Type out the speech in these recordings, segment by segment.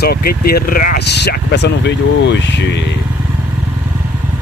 Só quem te racha começando o vídeo hoje.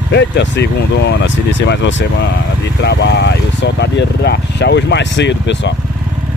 Eita, segundona, se descer mais uma semana de trabalho. Sol tá de rachar hoje mais cedo, pessoal.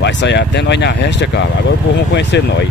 Vai sair até nós na resta, cara. Agora o povo vão conhecer nós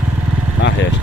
na resta.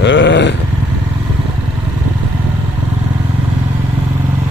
Ah.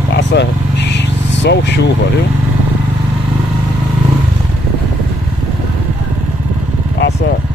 Passa sol chuva, viu? Passa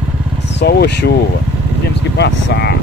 sol ou chuva. Temos que passar.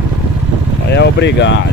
É obrigado.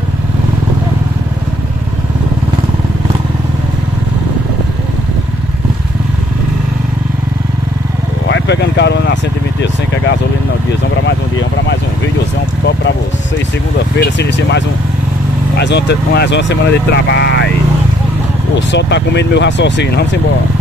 Vai pegando carona na 125, é gasolina no dia. Vamos pra mais um dia, vamos pra mais um vídeozão top pra vocês. Segunda-feira se inicia mais um. Mais uma, mais uma semana de trabalho. O sol tá comendo meu raciocínio. Vamos embora.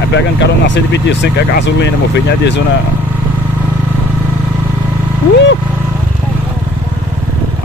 Vai pegando carona na 125, é gasolina, meu filho. Não é diesel, não. Uh!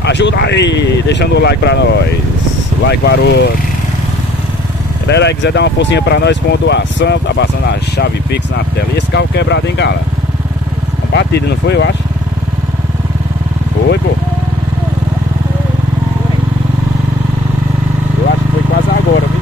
Ajuda aí, deixando o like pra nós. Like, garoto. Galera aí quiser dar uma forcinha pra nós com doação, tá passando a chave Pix na tela. E esse carro quebrado, hein, cara? Uma batida, não foi, eu acho? Foi, pô. Eu acho que foi quase agora, viu?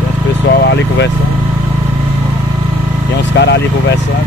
Tem uns pessoal ali conversando. Tem uns caras ali conversando.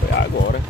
Foi agora.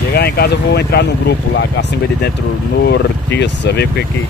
Chegar em casa eu vou entrar no grupo lá, acima de dentro Nortiça, ver o que que,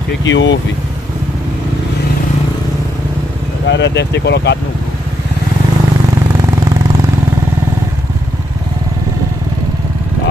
o que que houve. O cara deve ter colocado no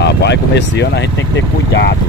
grupo. Ah, vai começando, a gente tem que ter cuidado.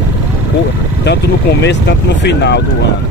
Tanto no começo, tanto no final do ano.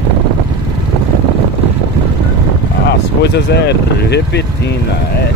As coisas é repetindo, é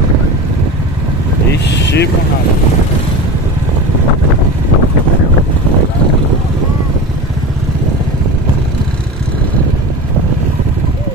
Ixi, mano.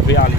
Vê ali.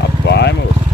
Rapaz, moço.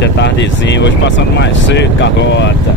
Eita, tardezinho, hoje passando mais cedo com a rota.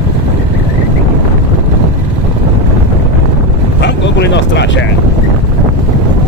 Vamos concluir nosso trajeto.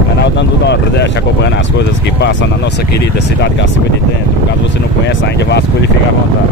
Canal Dando Nordeste acompanhando as coisas que passam na nossa querida cidade Cacimba de Dentro. Caso você não conheça ainda, vá e fica à vontade.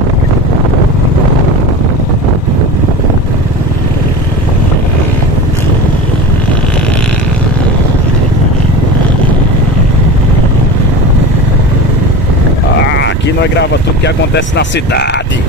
Ah, aqui nós gravamos tudo que acontece na cidade.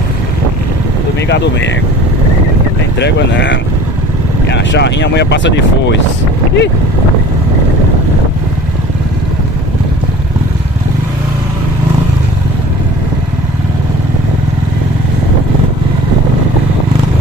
Domingo a domingo. Não tem trégua não. Minha charrinha amanhã passa de foice. Ih.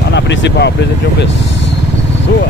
Lá na principal, presidente de uma pessoa.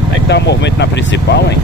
Como é que tá o movimento na principal, hein?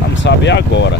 Vamos saber agora.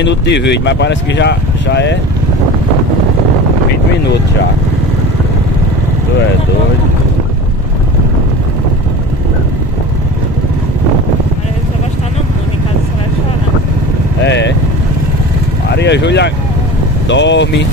Minutos de vídeo, mas parece que já, já é 20 minutos já. Tu é doido. É. Maria Júlia dorme,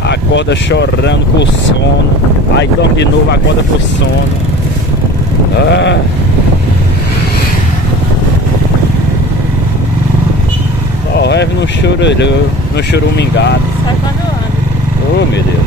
acorda chorando com sono, aí dorme de novo, acorda com sono. Ah. Só leve no chororô, no chorumingado. Oh meu Deus,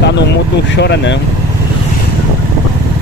tá no mundo não chora não.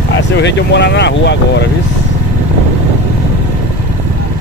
Vai ser o jeito de eu morar na rua agora, viu?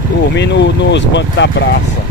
Dormir no- nos bancos da praça.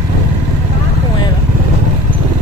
com ela.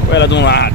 Com ela de um lado.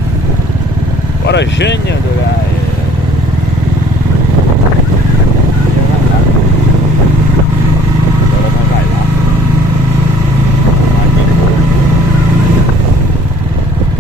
Bora, Jânia do Gaia.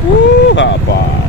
Uh, rapaz.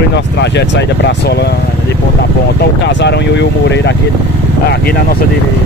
Concluir nosso trajeto de saída para Solana, de ponta a ponta. Olha o casarão e o Moreira aqui, aqui na nossa direita.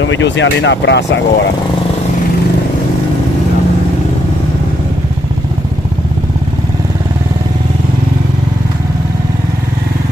Fazer um videozinho ali na praça agora.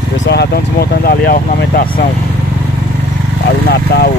O pessoal já estão desmontando ali a ornamentação para o Natal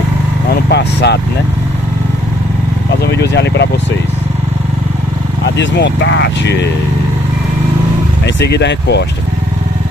ano passado, né? Fazer um videozinho ali para vocês. A desmontagem. Em seguida a gente posta.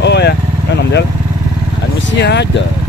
Olha, é o nome dela? Anunciada.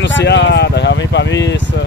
Anunciada, já vem pra missa.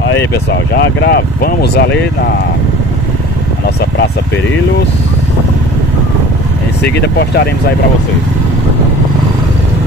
Aí pessoal, já gravamos ali na, na nossa Praça Perilhos. Em seguida postaremos aí pra vocês.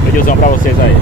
Videozão pra vocês aí.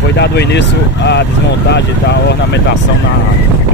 Foi dado início à desmontagem da ornamentação na,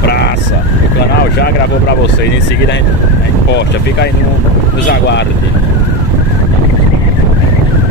praça. O canal já gravou pra vocês. Em seguida a gente, a gente posta. Fica aí no, nos aguarde.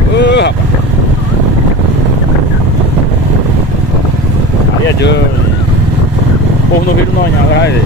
Uh, rapaz. Aí é Johnny. O povo não viu nós não, vai ver.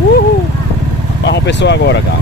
Uhul. Faz uma pessoa agora, cara.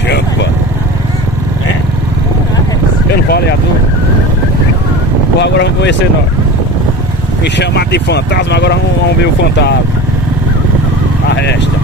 Champa. É. Eu não falei a tu. Porra, agora vamos conhecer nós. Me chamar de fantasma, agora vamos, ver o fantasma. A resta.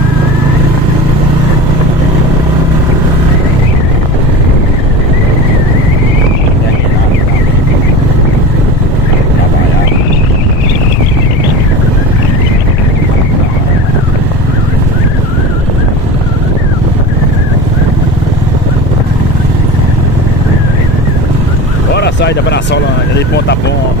Bora saída para Solândia, de ponta a ponta.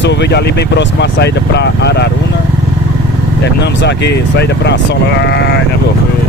Começou o vídeo ali bem próximo à saída para Araruna. Terminamos aqui, saída para Solândia, meu filho.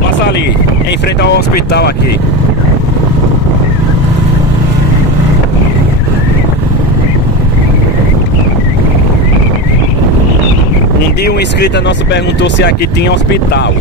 Passa ali, em frente ao hospital aqui. Um dia uma inscrita nossa perguntou se aqui tinha hospital.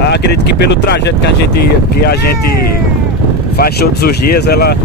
Ah, acredito que pelo trajeto que a gente que a gente faz todos os dias, ela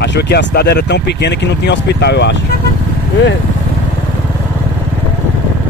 achou que a cidade era tão pequena que não tinha hospital, eu acho.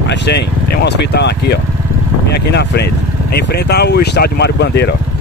Mas tem, tem um hospital aqui, ó. Bem aqui na frente. Em frente ao estádio Mário Bandeira, ó.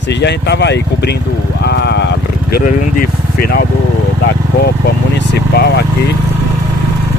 Esses dias a gente tava aí cobrindo a grande final do, da Copa Municipal aqui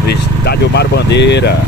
do estádio Mário Bandeira.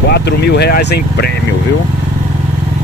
4 mil reais em prêmio, viu?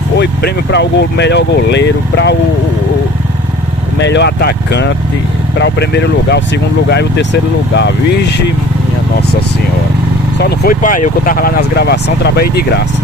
Foi prêmio para o melhor goleiro, para o, o- o melhor atacante, para o primeiro lugar, o segundo lugar e o terceiro lugar. Vixe, minha Nossa Senhora. Só não foi para eu que eu tava lá nas gravações, trabalhei de graça.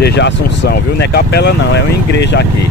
Igreja Assunção, viu? Não é capela não, é uma igreja aqui.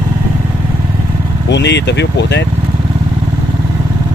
Bonita, viu, por dentro?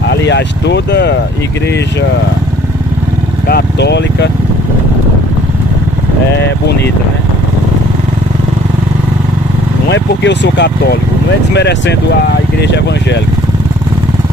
Aliás, toda igreja católica é bonita, né? Não é porque eu sou católico, não é desmerecendo a igreja evangélica.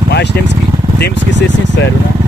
Mas temos que, temos que ser sinceros, né?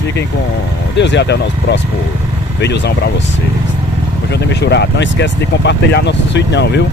Fiquem com Deus e até o nosso próximo videozão pra vocês. Conjunto Misturado. Não esquece de compartilhar nosso vídeo não, viu?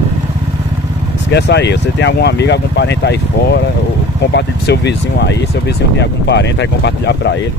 Esquece aí. Você tem algum amigo, algum parente aí fora, ou compartilhe pro seu vizinho aí. Seu vizinho tem algum parente, vai compartilhar pra ele.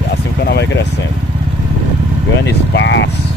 E assim o canal vai crescendo. Grande espaço.